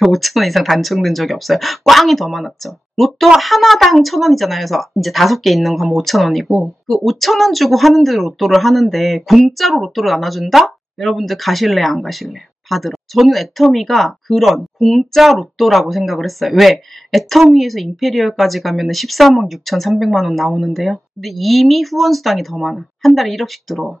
5천 원 이상 당첨된 적이 없어요. 꽝이 더 많았죠. 로또 하나당 천 원이잖아요. 그래서 이제 다섯 개 있는 거 하면 5천 원이고 그 5천 원 주고 하는 데 로또를 하는데 공짜로 로또를 나눠준다? 여러분들 가실래요? 안 가실래요? 받으러. 저는 애터미가 그런 공짜 로또라고 생각을 했어요. 왜? 애터미에서 Imperial까지 가면 13억 6,300만 원 나오는데요. 근데 이미 후원 수당이 더 많아. 한 달에 1억씩 들어와.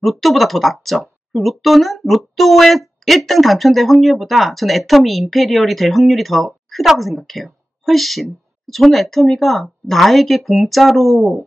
로또보다 더 낫죠. 로또는 로또의 1등 당첨될 확률보다 저는 애터미 임페리얼이 될 확률이 더 크다고 생각해요. 훨씬. 저는 애터미가 나에게 공짜로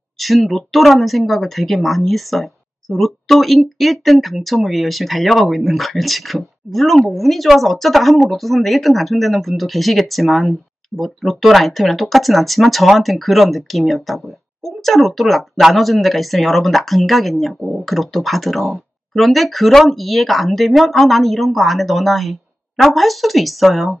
준 로또라는 생각을 되게 많이 했어요. 로또 1등 당첨을 위해 열심히 달려가고 있는 거예요, 지금. 물론 뭐 운이 좋아서 어쩌다가 한 번 로또 샀는데 1등 당첨되는 분도 계시겠지만, 뭐 로또랑 애텀이랑 똑같진 않지만 저한테는 그런 느낌이었다고요. 공짜로 로또를 나, 눠주는 데가 있으면 여러분들 안 가겠냐고, 그 로또 받으러. 그런데 그런 이해가 안 되면, 아, 나는 이런 거 안 해, 너나 해. 라고 할 수도 있어요.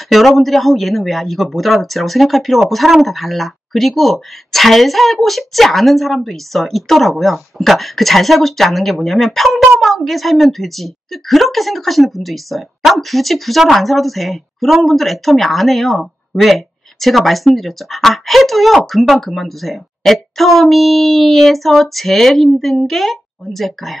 여러분들이 아 얘는 왜 이걸 못 알아듣지라고 생각할 필요가 없고 사람은 다 달라. 그리고 잘 살고 싶지 않은 사람도 있어 있더라고요. 그러니까 그 잘 살고 싶지 않은 게 뭐냐면 평범하게 살면 되지. 그렇게 생각하시는 분도 있어요. 난 굳이 부자로 안 살아도 돼. 그런 분들 애터미 안 해요. 왜? 제가 말씀드렸죠. 아 해도요. 금방 그만두세요. 애터미에서 제일 힘든 게 언제일까요?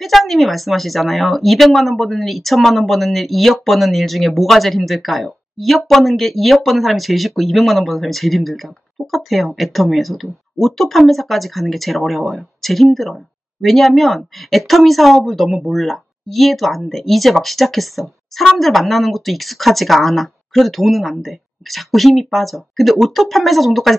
회장님이 말씀하시잖아요. 200만 원 버는 일, 2천만 원 버는 일, 2억 버는 일 중에 뭐가 제일 힘들까요? 2억 버는 게 2억 버는 사람이 제일 쉽고 200만 원 버는 사람이 제일 힘들다. 똑같아요. 애터미에서도. auto 판매사까지 가는 게 제일 어려워요. 제일 힘들어요. 왜냐하면 애터미 사업을 너무 몰라. 이해도 안 돼. 이제 막 시작했어. 사람들 만나는 것도 익숙하지가 않아. 그래도 돈은 안 돼. 자꾸 힘이 빠져. 근데 auto 판매사 정도까지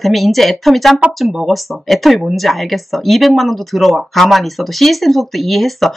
되면 이제 애터미 짬밥 좀 먹었어. 애터미 뭔지 알겠어. 200만 원도 들어와. 가만히 있어도 시스템 소득도 이해했어.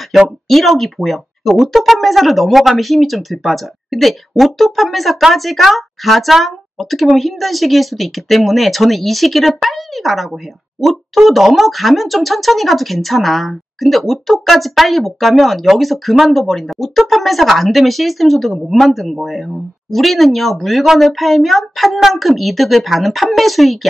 1억이 보여. auto 판매사를 넘어가면 힘이 좀 들 빠져요. 근데 auto 판매사까지가 가장 어떻게 보면 힘든 시기일 수도 있기 때문에 저는 이 시기를 빨리 가라고 해요. auto 넘어가면 좀 천천히 가도 괜찮아. 근데 auto까지 빨리 못 가면 여기서 그만둬 버린다. auto 판매사가 안 되면 시스템 소득을 못 만든 거예요. 우리는요, 물건을 팔면 판 만큼 이득을 받는 판매 수익이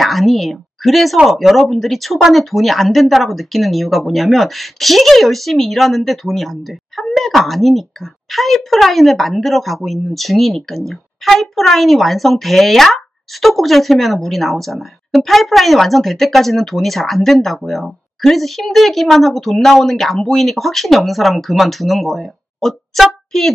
아니에요. 그래서 여러분들이 초반에 돈이 안 된다라고 느끼는 이유가 뭐냐면 되게 열심히 일하는데 돈이 안 돼. 판매가 아니니까. 파이프라인을 만들어 가고 있는 중이니까요. 파이프라인이 완성돼야 수도꼭지를 틀면 물이 나오잖아요. 그럼 파이프라인이 완성될 때까지는 돈이 잘 안 된다고요. 그래서 힘들기만 하고 돈 나오는 게 안 보이니까 확신이 없는 사람은 그만두는 거예요. 어차피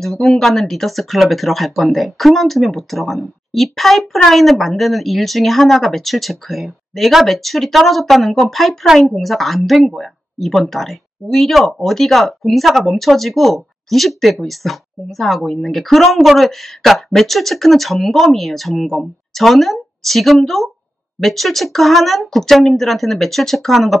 누군가는 리더스 클럽에 들어갈 건데 그만두면 못 들어가는 이 파이프라인을 만드는 일 중에 하나가 매출 체크예요. 내가 매출이 떨어졌다는 건 파이프라인 공사가 안 된 거야. 이번 달에. 오히려 어디가 공사가 멈춰지고 부식되고 있어. 공사하고 있는 게. 그런 거를, 그러니까 매출 체크는 점검이에요, 점검. 저는 지금도 매출 체크하는 국장님들한테는 매출 체크하는 거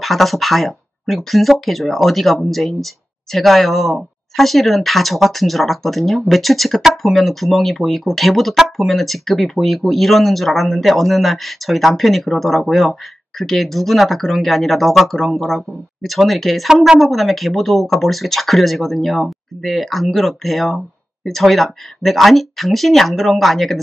받아서 봐요. 그리고 분석해줘요. 어디가 문제인지. 제가요, 사실은 다 저 같은 줄 알았거든요. 매출 체크 딱 보면은 구멍이 보이고, 계보도 딱 보면은 직급이 보이고, 이러는 줄 알았는데, 어느 날 저희 남편이 그러더라고요. 그게 누구나 다 그런 게 아니라 너가 그런 거라고. 저는 이렇게 상담하고 나면 개보도가 머릿속에 쫙 그려지거든요. 근데 안 그렇대요. 저희 남, 내가, 아니, 당신이 안 그런 거 아니야. 근데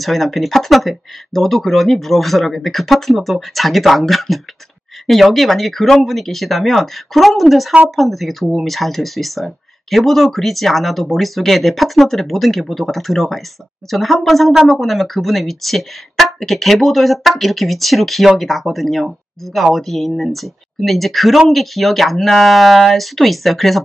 저희 남편이 파트너한테, 너도 그러니? 물어보더라고요. 근데 그 파트너도 자기도 안 그런다 그러더라고요. 여기 만약에 그런 분이 계시다면, 그런 분들 사업하는데 되게 도움이 잘 될 수 있어요. 계보도 그리지 않아도 머릿속에 내 파트너들의 모든 계보도가 다 들어가 있어. 저는 한 번 상담하고 나면 그분의 위치, 딱 이렇게 계보도에서 딱 이렇게 위치로 기억이 나거든요. 누가 어디에 있는지. 근데 이제 그런 게 기억이 안 날 수도 있어요. 그래서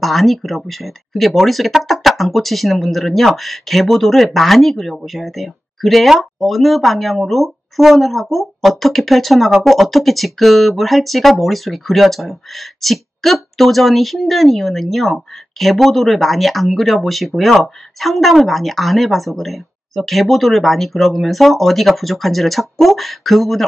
많이 그려보셔야 돼요. 그게 머릿속에 딱딱딱 안 꽂히시는 분들은요, 계보도를 많이 그려보셔야 돼요. 그래야 어느 방향으로 후원을 하고 어떻게 펼쳐나가고 어떻게 직급을 할지가 머릿속에 그려져요. 직급 도전이 힘든 이유는요. 계보도를 많이 안 그려보시고요. 상담을 많이 안 해봐서 그래요. 그래서 계보도를 많이 그려보면서 어디가 부족한지를 찾고 그 부분을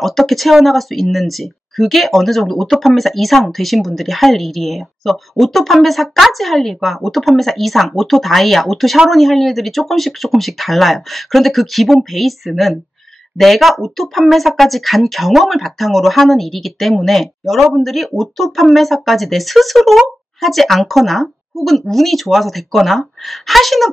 어떻게 채워나갈 수 있는지 그게 어느 정도 오토 판매사 이상 되신 분들이 할 일이에요. 그래서 오토 판매사까지 할 일과 오토 판매사 이상, 오토 다이아, 오토 샤론이 할 일들이 조금씩 조금씩 달라요. 그런데 그 기본 베이스는 내가 오토 판매사까지 간 경험을 바탕으로 하는 일이기 때문에 여러분들이 오토 판매사까지 내 스스로 하지 않거나 혹은 운이 좋아서 됐거나 하시는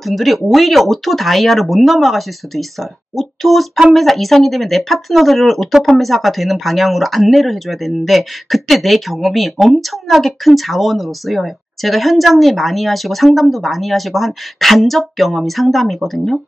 분들이 오히려 오토 다이아를 못 넘어가실 수도 있어요. 오토 판매사 이상이 되면 내 파트너들을 오토 판매사가 되는 방향으로 안내를 해줘야 되는데 그때 내 경험이 엄청나게 큰 자원으로 쓰여요. 제가 현장일 많이 하시고 상담도 많이 하시고 한 간접 경험이 상담이거든요.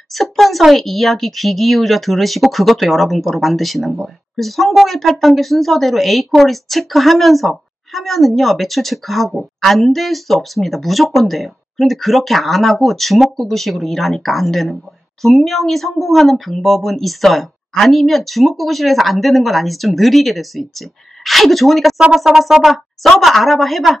스폰서의 이야기 귀 기울여 들으시고 그것도 여러분 거로 만드시는 거예요. 그래서 성공 1, 8단계 순서대로 퀄리스 체크하면서 하면은요 매출 체크하고 안 될 수 없습니다. 무조건 돼요. 그런데 그렇게 안 하고 주먹구구식으로 일하니까 안 되는 거예요. 분명히 성공하는 방법은 있어요. 아니면 주먹구구식으로 해서 안 되는 건 아니지 좀 느리게 될 수 있지. 아 이거 좋으니까 써봐 써봐 써봐 써봐 알아봐 해봐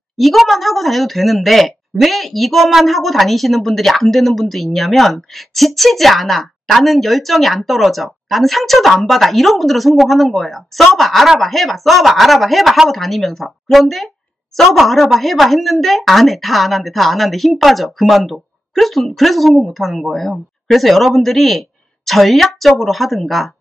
이것만 하고 다녀도 되는데 왜 이것만 하고 다니시는 분들이 안 되는 분도 있냐면 지치지 않아. 나는 열정이 안 떨어져. 나는 상처도 안 받아. 이런 분들은 성공하는 거예요. 써봐, 알아봐, 해봐, 써봐, 알아봐, 해봐 하고 다니면서. 그런데 써봐, 알아봐, 해봐 했는데 안 해. 다 안 한대, 다 안 한대. 힘 빠져. 그만둬. 그래서, 그래서 성공 못 하는 거예요. 그래서 여러분들이 전략적으로 하든가,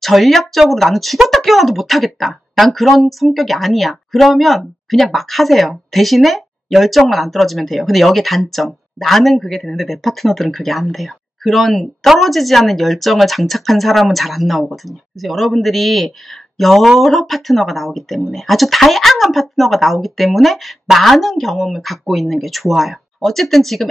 전략적으로 나는 죽었다 깨어나도 못하겠다. 난 그런 성격이 아니야. 그러면 그냥 막 하세요. 대신에 열정만 안 떨어지면 돼요. 근데 여기 단점. 나는 그게 되는데 내 파트너들은 그게 안 돼요. 그런 떨어지지 않는 열정을 장착한 사람은 잘 안 나오거든요. 그래서 여러분들이 여러 파트너가 나오기 때문에 아주 다양한 파트너가 나오기 때문에 많은 경험을 갖고 있는 게 좋아요. 어쨌든 지금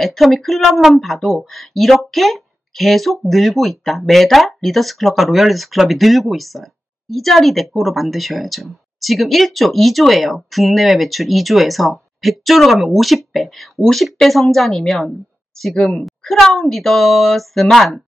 애터미 클럽만 봐도 이렇게 계속 늘고 있다. 매달 리더스 클럽과 로열 리더스 클럽이 늘고 있어요. 이 자리 내 거로 만드셔야죠. 지금 1조, 2조예요. 국내외 매출 2조에서 100조로 가면 50배, 50배 성장이면 지금 크라운 리더스만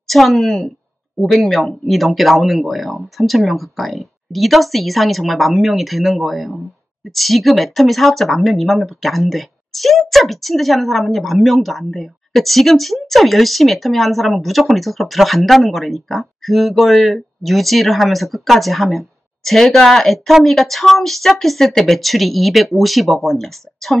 2,500명이 넘게 나오는 거예요. 3,000명 가까이. 리더스 이상이 정말 만 명이 되는 거예요. 지금 애터미 사업자 만 명, 2만 명밖에 안 돼. 진짜 미친 듯이 하는 사람은요, 만 명도 안 돼요. 그러니까 지금 진짜 열심히 애터미 하는 사람은 무조건 리더스 클럽 들어간다는 거라니까. 그걸 유지를 하면서 끝까지 하면. 제가 애터미가 처음 시작했을 때 매출이 250억 원이었어요. 처음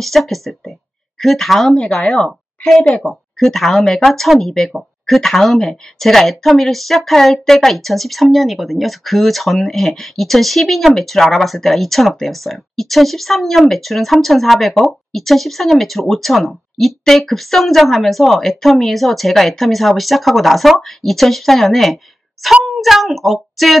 시작했을 때. 그 다음 해가요, 800억. 그 다음 해가 1200억. 그 다음 해, 제가 애터미를 시작할 때가 2013년이거든요. 그래서 그 전해, 2012년 매출을 알아봤을 때가 2000억대였어요. 2013년 매출은 3,400억, 2014년 매출은 5,000억. 이때 급성장하면서 애터미에서 제가 애터미 사업을 시작하고 나서 2014년에 성장 억제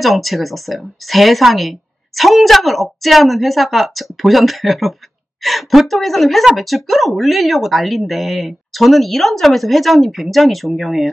정책을 썼어요. 세상에. 성장을 억제하는 회사가 보셨나요, 여러분? 보통에서는 회사 매출 끌어올리려고 난린데 저는 이런 점에서 회장님 굉장히 존경해요.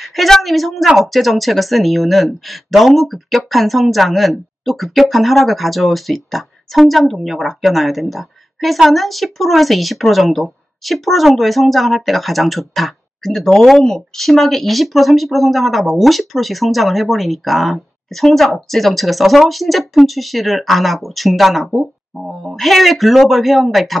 회장님이 성장 억제 정책을 쓴 이유는 너무 급격한 성장은 또 급격한 하락을 가져올 수 있다. 성장 동력을 아껴놔야 된다. 회사는 10%에서 20% 정도, 10% 정도의 성장을 할 때가 가장 좋다. 근데 너무 심하게 20% 30% 성장하다가 막 50%씩 성장을 해버리니까 성장 억제 정책을 써서 신제품 출시를 안 하고 중단하고 어, 해외 글로벌 회원가입 다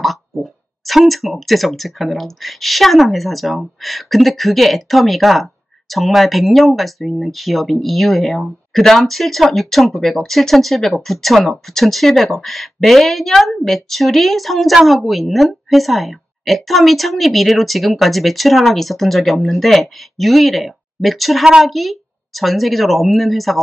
막고 성장 억제 정책하느라고 희한한 회사죠. 근데 그게 애터미가 정말 100년 갈 수 있는 기업인 이유예요. 그 다음 7천, 6,900억, 7,700억, 9,000억, 9,700억. 매년 매출이 성장하고 있는 회사예요. 애터미 창립 이래로 지금까지 매출 하락이 있었던 적이 없는데 유일해요. 매출 하락이 전 세계적으로 없는 회사가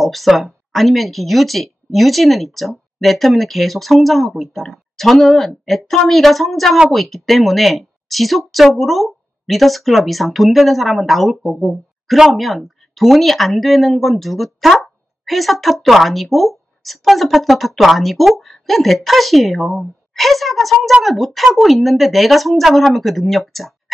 없어요. 아니면 이렇게 유지, 유지는 있죠. 내 애터미는 계속 성장하고 있다라. 저는 애터미가 성장하고 있기 때문에 지속적으로 리더스 클럽 이상 돈 되는 사람은 나올 거고 그러면 돈이 안 되는 건 누구 탓? 회사 탓도 아니고 스폰서 파트너 탓도 아니고 그냥 내 탓이에요. 회사가 성장을 못하고 있는데 내가 성장을 하면 그 능력자.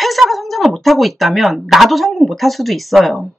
회사가 성장을 못하고 있다면 나도 성공 못할 수도 있어요.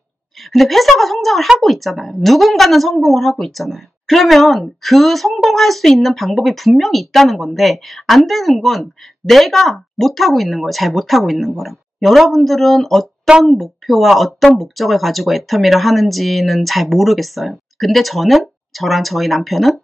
근데 회사가 성장을 하고 있잖아요. 누군가는 성공을 하고 있잖아요. 그러면 그 성공할 수 있는 방법이 분명히 있다는 건데 안 되는 건 내가 못하고 있는 거예요. 잘 못하고 있는 거라고. 여러분들은 어떤 목표와 어떤 목적을 가지고 애터미를 하는지는 잘 모르겠어요. 근데 저는 저랑 저희 남편은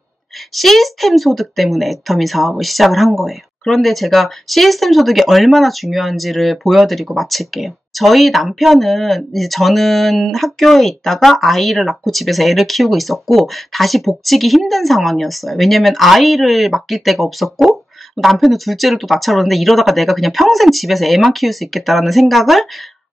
시스템 소득 때문에 애터미 사업을 시작을 한 거예요. 그런데 제가 시스템 소득이 얼마나 중요한지를 보여드리고 마칠게요. 저희 남편은 이제 저는 학교에 있다가 아이를 낳고 집에서 애를 키우고 있었고 다시 복직이 힘든 상황이었어요. 왜냐면 아이를 맡길 데가 없었고 남편은 둘째를 또 낳자 그러는데 이러다가 내가 그냥 평생 집에서 애만 키울 수 있겠다라는 생각을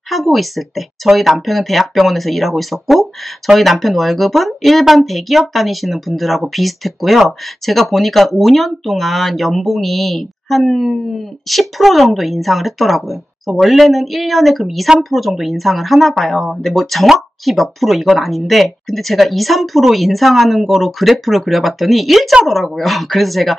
하고 있을 때 저희 남편은 대학병원에서 일하고 있었고 저희 남편 월급은 일반 대기업 다니시는 분들하고 비슷했고요. 제가 보니까 5년 동안 연봉이 한 10% 정도 인상을 했더라고요. 원래는 1년에 그럼 2, 3% 정도 인상을 하나 봐요. 근데 뭐 정확히 몇 프로 이건 아닌데 근데 제가 2, 3% 인상하는 거로 그래프를 그려봤더니 일자더라고요. 그래서 제가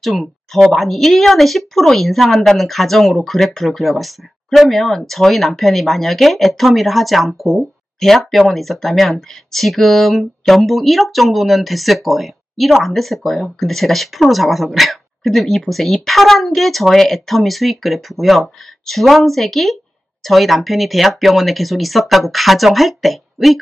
좀 더 많이 1년에 10% 인상한다는 가정으로 그래프를 그려봤어요. 그러면 저희 남편이 만약에 애터미를 하지 않고 대학병원에 있었다면 지금 연봉 1억 정도는 됐을 거예요. 1억 안 됐을 거예요. 근데 제가 10% 잡아서 그래요. 근데 이 보세요. 이 파란 게 저의 애터미 수익 그래프고요. 주황색이 저희 남편이 대학병원에 계속 있었다고 가정할 때의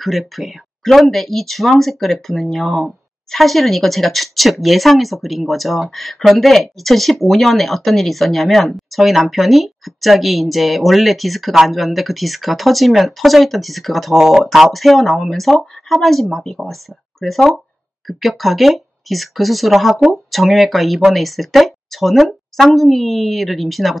그래프예요. 그런데 이 주황색 그래프는요. 사실은 이거 제가 추측, 예상해서 그린 거죠. 그런데 2015년에 어떤 일이 있었냐면 저희 남편이 갑자기 이제 원래 디스크가 안 좋았는데 그 디스크가 터지면 터져 있던 디스크가 더 나, 새어 나오면서 하반신 마비가 왔어요. 그래서 급격하게 디스크 수술을 하고 정형외과 입원해 있을 때 저는 쌍둥이를 임신하고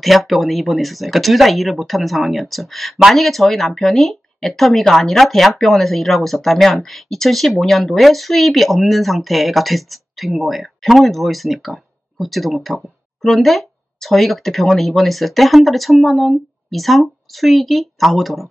대학병원에 입원해 있었어요. 그러니까 둘 다 일을 못하는 상황이었죠. 만약에 저희 남편이 애터미가 아니라 대학병원에서 일을 하고 있었다면 2015년도에 수입이 없는 상태가 됐, 된 거예요. 병원에 누워 있으니까 걷지도 못하고. 그런데 저희가 그때 병원에 입원했을 때 한 달에 천만 원 이상 수익이 나오더라고요.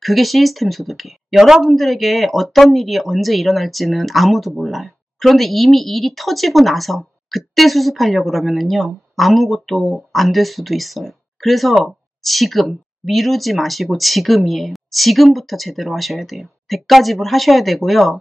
그게 시스템 소득이에요. 여러분들에게 어떤 일이 언제 일어날지는 아무도 몰라요. 그런데 이미 일이 터지고 나서 그때 수습하려고 그러면은요, 아무것도 안 될 수도 있어요. 그래서 지금, 미루지 마시고 지금이에요. 지금부터 제대로 하셔야 돼요. 대가집을 하셔야 되고요.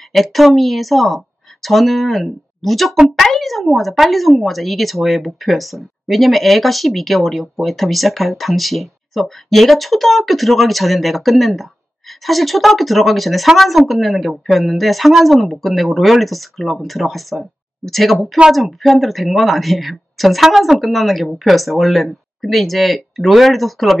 애터미에서 저는 무조건 빨리 성공하자, 빨리 성공하자. 이게 저의 목표였어요. 왜냐면 애가 12개월이었고, 애터미 시작할 당시에. 그래서 얘가 초등학교 들어가기 전엔 내가 끝낸다. 사실 초등학교 들어가기 전에 상한선 끝내는 게 목표였는데 상한선은 못 끝내고 로열 리더스 클럽은 들어갔어요. 제가 목표하지만 목표한 대로 된 건 아니에요. 전 상한선 끝나는 게 목표였어요, 원래는. 근데 이제 로열 리더스 클럽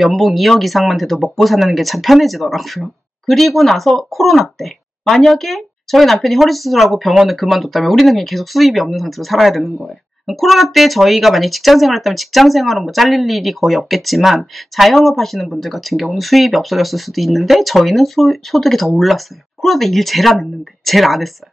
연봉 2억 이상만 돼도 먹고 사는 게 참 편해지더라고요. 그리고 나서 코로나 때 만약에 저희 남편이 허리 수술하고 병원을 그만뒀다면 우리는 그냥 계속 수입이 없는 상태로 살아야 되는 거예요. 코로나 때 저희가 만약 직장 생활 했다면 직장 생활은 뭐 잘릴 일이 거의 없겠지만 자영업 하시는 분들 같은 경우는 수입이 없어졌을 수도 있는데 저희는 소, 소득이 더 올랐어요. 코로나 때 일 제일 안 했는데 제일 안 했어요.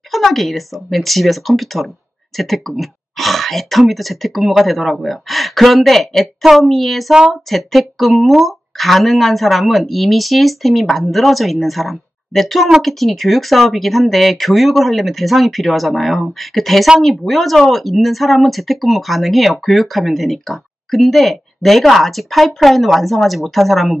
편하게 일했어. 그냥 집에서 컴퓨터로 재택근무. 아, 애터미도 재택근무가 되더라고요. 그런데 애터미에서 재택근무 가능한 사람은 이미 시스템이 만들어져 있는 사람. 네트워크 마케팅이 교육 사업이긴 한데 교육을 하려면 대상이 필요하잖아요. 그 대상이 모여져 있는 사람은 재택근무 가능해요. 교육하면 되니까. 근데 내가 아직 파이프라인을 완성하지 못한 사람은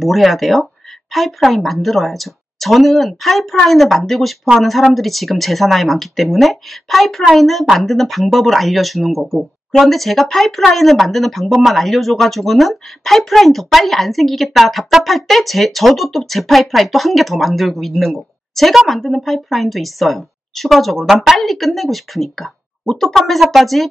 뭘 해야 돼요? 파이프라인 만들어야죠. 저는 파이프라인을 만들고 싶어 하는 사람들이 지금 제 산하에 많기 때문에 파이프라인을 만드는 방법을 알려주는 거고 그런데 제가 파이프라인을 만드는 방법만 알려줘가지고는 파이프라인 더 빨리 안 생기겠다 답답할 때 제, 저도 또 제 파이프라인 또 한 개 더 만들고 있는 거고 제가 만드는 파이프라인도 있어요. 추가적으로 난 빨리 끝내고 싶으니까 오토 판매사까지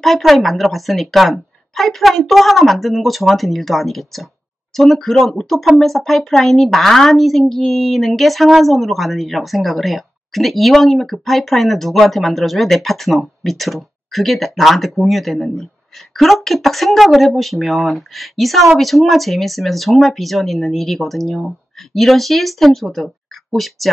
파이프라인 만들어 봤으니까 파이프라인 또 하나 만드는 거 저한테는 일도 아니겠죠. 저는 그런 오토 판매사 파이프라인이 많이 생기는 게 상한선으로 가는 일이라고 생각을 해요. 근데 이왕이면 그 파이프라인을 누구한테 만들어줘요? 내 파트너 밑으로. 그게 나한테 공유되는 일. 그렇게 딱 생각을 해보시면 이 사업이 정말 재밌으면서 정말 비전 있는 일이거든요. 이런 시스템 소득 갖고 싶지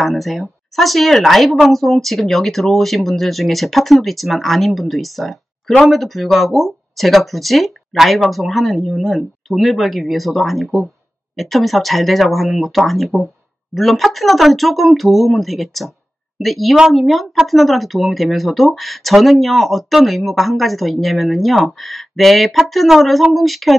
않으세요? 사실 라이브 방송 지금 여기 들어오신 분들 중에 제 파트너도 있지만 아닌 분도 있어요. 그럼에도 불구하고 제가 굳이 라이브 방송을 하는 이유는 돈을 벌기 위해서도 아니고 애터미 사업 잘 되자고 하는 것도 아니고 물론 파트너들한테 조금 도움은 되겠죠. 근데 이왕이면 파트너들한테 도움이 되면서도 저는요 어떤 의무가 한 가지 더 있냐면은요 내 파트너를 성공시켜야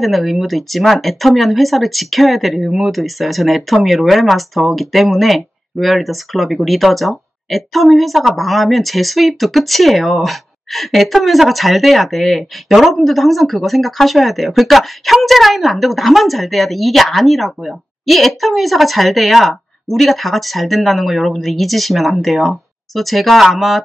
되는 의무도 있지만 애터미라는 회사를 지켜야 될 의무도 있어요. 저는 애터미의 로얄 마스터이기 때문에 로얄 리더스 클럽이고 리더죠. 애터미 회사가 망하면 제 수입도 끝이에요. 애터미 회사가 잘 돼야 돼. 여러분들도 항상 그거 생각하셔야 돼요. 그러니까 형제 라인은 안 되고 나만 잘 돼야 돼. 이게 아니라고요. 이 애터미 회사가 잘 돼야 우리가 다 같이 잘 된다는 걸 여러분들이 잊으시면 안 돼요. 그래서 제가 아마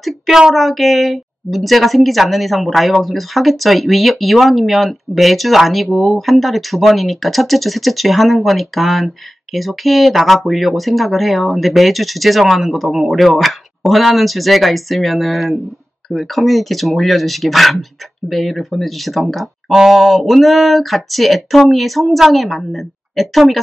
특별하게 문제가 생기지 않는 이상 뭐 라이브 방송 계속 하겠죠. 이, 이왕이면 매주 아니고 한 달에 두 번이니까 첫째 주, 셋째 주에 하는 거니까 계속 해 나가 보려고 생각을 해요. 근데 매주 주제 정하는 거 너무 어려워요. 원하는 주제가 있으면은 그 커뮤니티 좀 올려주시기 바랍니다. 메일을 보내주시던가. 어, 오늘 같이 애터미의 성장에 맞는 애터미가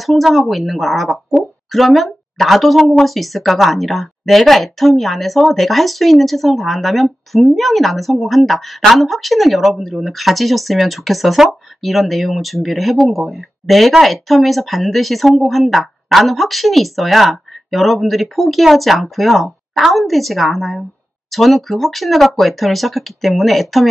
성장하고 있는 걸 알아봤고 그러면 나도 성공할 수 있을까가 아니라 내가 애터미 안에서 내가 할 수 있는 최선을 다한다면 분명히 나는 성공한다 라는 확신을 여러분들이 오늘 가지셨으면 좋겠어서 이런 내용을 준비를 해본 거예요. 내가 애터미에서 반드시 성공한다 라는 확신이 있어야 여러분들이 포기하지 않고요. 다운되지가 않아요. 저는 그 확신을 갖고 애터미를 시작했기 때문에 애터미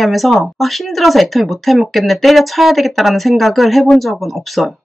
하면서 아, 힘들어서 애터미 못 해먹겠네 때려쳐야 되겠다라는 생각을 해본 적은 없어요.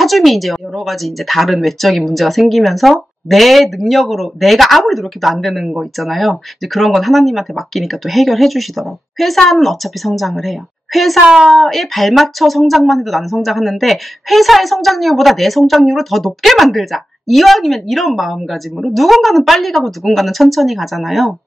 나중에 이제 여러 가지 이제 다른 외적인 문제가 생기면서 내 능력으로 내가 아무리 노력해도 안 되는 거 있잖아요. 이제 그런 건 하나님한테 맡기니까 또 해결해 주시더라고. 회사는 어차피 성장을 해요. 회사에 발맞춰 성장만 해도 나는 성장하는데 회사의 성장률보다 내 성장률을 더 높게 만들자. 이왕이면 이런 마음가짐으로 누군가는 빨리 가고 누군가는 천천히 가잖아요.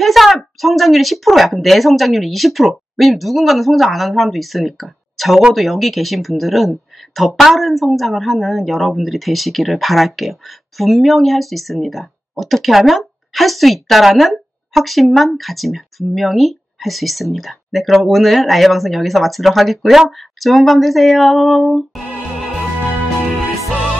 회사 성장률이 10%야. 그럼 내 성장률이 20%. 왜냐면 누군가는 성장 안 하는 사람도 있으니까. 적어도 여기 계신 분들은 더 빠른 성장을 하는 여러분들이 되시기를 바랄게요. 분명히 할 수 있습니다. 어떻게 하면 할 수 있다라는 확신만 가지면 분명히 할 수 있습니다. 네, 그럼 오늘 라이브 방송 여기서 마치도록 하겠고요. 좋은 밤 되세요.